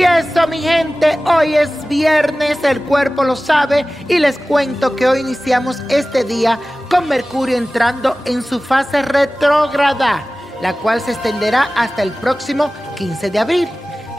Y eso, mi gente, hoy es viernes, el cuerpo lo sabe y les cuento que hoy iniciamos este día con Mercurio entrando en su fase retrógrada, la cual se extenderá hasta el próximo 15 de abril.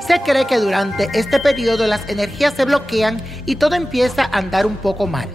Se cree que durante este periodo las energías se bloquean y todo empieza a andar un poco mal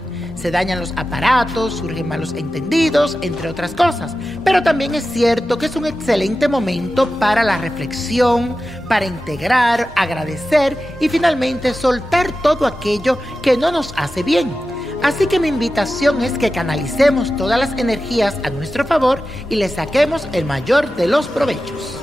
se dañan los aparatos, surgen malos entendidos, entre otras cosas. Pero también es cierto que es un excelente momento para la reflexión, para integrar, agradecer y finalmente soltar todo aquello que no nos hace bien. Así que mi invitación es que canalicemos todas las energías a nuestro favor y le saquemos el mayor de los provechos.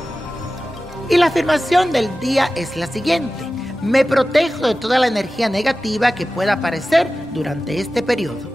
Y la afirmación del día es la siguiente. Me protejo de toda la energía negativa que pueda aparecer durante este periodo.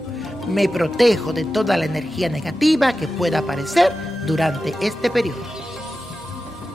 Me protejo de toda la energía negativa que pueda aparecer durante este periodo.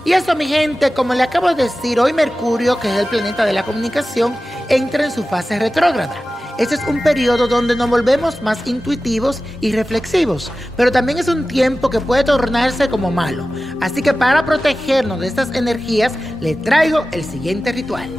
Y eso, mi gente, como le acabo de decir, hoy Mercurio, que es el planeta de la comunicación, entra en su fase retrógrada. Este es un periodo donde nos volvemos más intuitivos y reflexivos, pero también es un tiempo que puede tornarse como malo. Así que para protegernos de estas energías, le traigo el siguiente ritual.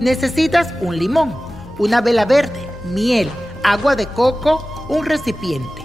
Necesitas un limón, una vela verde, miel, agua de coco, un recipiente.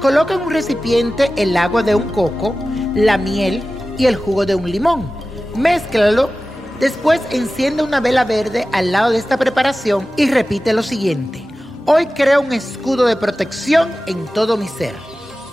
Coloca en un recipiente el agua de un coco, la miel y el jugo de un limón. Mézclalo. Después enciende una vela verde al lado de esta preparación y repite lo siguiente. Hoy creo un escudo de protección en todo mi ser.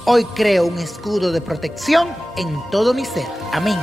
Hoy creo un escudo de protección en todo mi ser. Amén.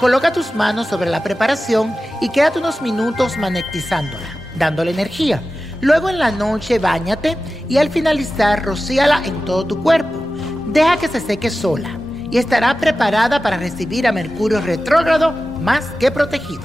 Coloca tus manos sobre la preparación y quédate unos minutos magnetizándola, dándole energía. Luego en la noche bañate y al finalizar rocíala en todo tu cuerpo. Deja que se seque sola y estará preparada para recibir a Mercurio retrógrado más que protegido.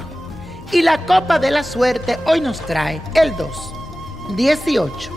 Y la copa de la suerte hoy nos trae el 2, 18,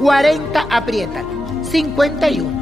40 apriétalo, 51.